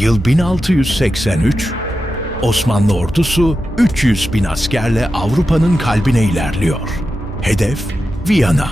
Yıl 1683, Osmanlı ordusu 300 bin askerle Avrupa'nın kalbine ilerliyor. Hedef Viyana.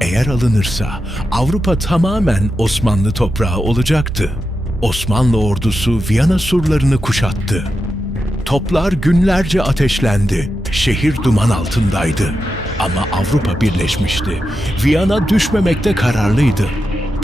Eğer alınırsa Avrupa tamamen Osmanlı toprağı olacaktı. Osmanlı ordusu Viyana surlarını kuşattı. Toplar günlerce ateşlendi. Şehir duman altındaydı. Ama Avrupa birleşmişti. Viyana düşmemekte kararlıydı.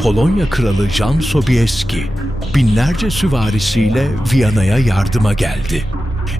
Polonya kralı Jan Sobieski binlerce süvarisiyle Viyana'ya yardıma geldi.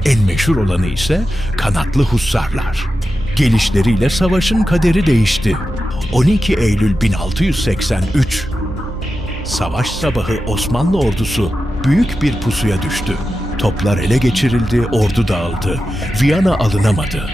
En meşhur olanı ise kanatlı hussarlar. Gelişleriyle savaşın kaderi değişti. 12 Eylül 1683 Savaş sabahı Osmanlı ordusu büyük bir pusuya düştü. Toplar ele geçirildi, ordu dağıldı. Viyana alınamadı.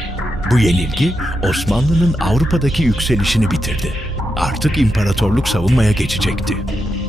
Bu yenilgi Osmanlı'nın Avrupa'daki yükselişini bitirdi. Artık imparatorluk savunmaya geçecekti.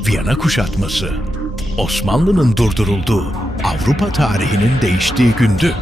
Viyana kuşatması Osmanlı'nın durdurulduğu, Avrupa tarihinin değiştiği gündü.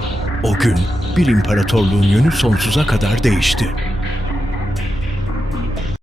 O gün bir imparatorluğun yönü sonsuza kadar değişti.